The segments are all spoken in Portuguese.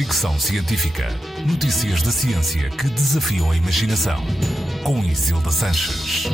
Fricção Científica. Notícias da ciência que desafiam a imaginação. Com Isilda Sanches.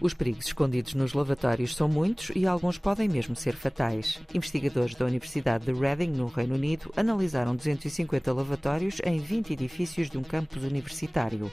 Os perigos escondidos nos lavatórios são muitos e alguns podem mesmo ser fatais. Investigadores da Universidade de Reading, no Reino Unido, analisaram 250 lavatórios em 20 edifícios de um campus universitário.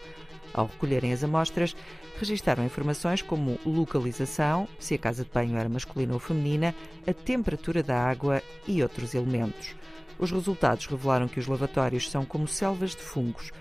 Ao recolherem as amostras, registaram informações como localização, se a casa de banho era masculina ou feminina, a temperatura da água e outros elementos. Os resultados revelaram que os lavatórios são como selvas de fungos.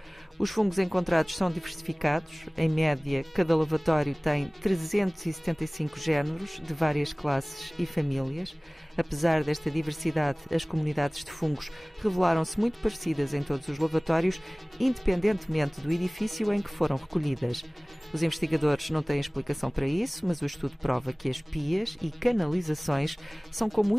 Os fungos encontrados são diversificados. Em média, cada lavatório tem 375 géneros de várias classes e famílias. Apesar desta diversidade, as comunidades de fungos revelaram-se muito parecidas em todos os lavatórios, independentemente do edifício em que foram recolhidas. Os investigadores não têm explicação para isso, mas o estudo prova que as pias e canalizações são como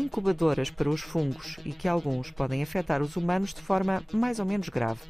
incubadoras para os fungos e que alguns podem afetar os humanos de forma mais ou menos grave.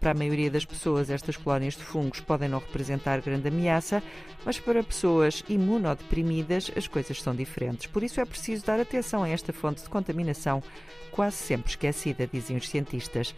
Para a maioria das pessoas, estas colónias de fungos podem não representar grande ameaça, mas para pessoas imunodeprimidas as coisas são diferentes. Por isso é preciso dar atenção a esta fonte de contaminação, quase sempre esquecida, dizem os cientistas.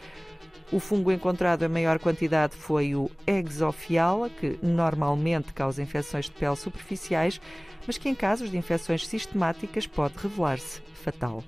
O fungo encontrado em maior quantidade foi o Exophiala, que normalmente causa infecções de pele superficiais, mas que em casos de infecções sistemáticas pode revelar-se fatal.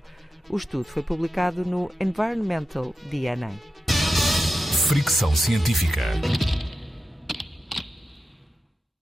O estudo foi publicado no Environmental DNA. Fricção Científica.